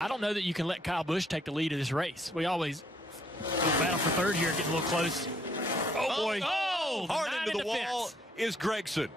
I don't know that you can let Kyle Busch take the lead of this race. We always battle for third here, getting a little close. Oh, oh boy. Oh, hard into the fence. wall is Gragson.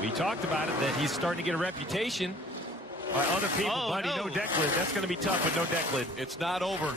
We talked about it that he's starting to get a reputation by other people. Oh, Buddy, no. no. deck lid. That's going to be tough with no deck lid. It's not over.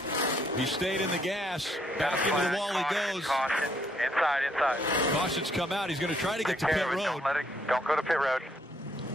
He stayed in the gas. Back into the wall he goes. Caution. Inside, inside. Caution's come out. He's going to try to get to Take pit care of road. Don't let it. Don't go to pit road.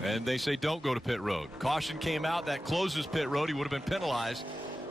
And they say don't go to pit road. Caution came out. That closes pit road. He would have been penalized.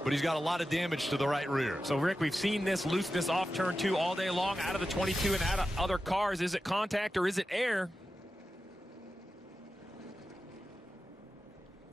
But he's got a lot of damage to the right rear. So, Rick, we've seen this looseness off turn two all day long out of the 22 and out of other cars. Is it contact or is it air?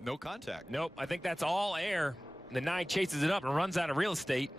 No contact. Nope. I think that's all air. The nine chases it up and runs out of real estate.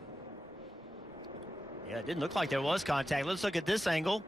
Yeah, it didn't look like there was contact. Let's look at this angle.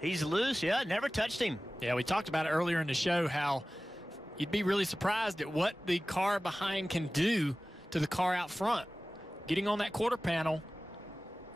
He's loose. Yeah, never touched him. Yeah, we talked about it earlier in the show how you'd be really surprised at what the car behind can do to the car out front. Getting on that quarter panel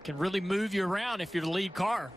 can really move you around if you're the lead car.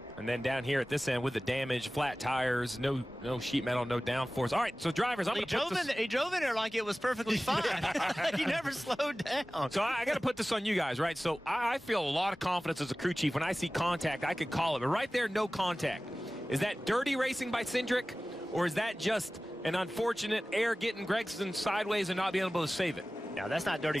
And then down here at this end with the damage, flat tires, no no sheet metal, no downforce. All right, so drivers, I'm going to put drove, this... in, he drove in there like it was perfectly fine. he never slowed down. So I, I got to put this on you guys, right? So I, I feel a lot of confidence as a crew chief. When I see contact, I could call it. But right there, no contact. Is that dirty racing by Cindric? Or is that just an unfortunate air getting Gragson sideways and not being able to save it? Now that's not dirty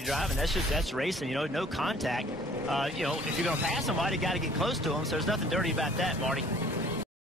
driving. That's just that's racing. You know, no contact. Uh, you know, if you're going to pass somebody, you got to get close to them. So there's nothing dirty about that, Marty.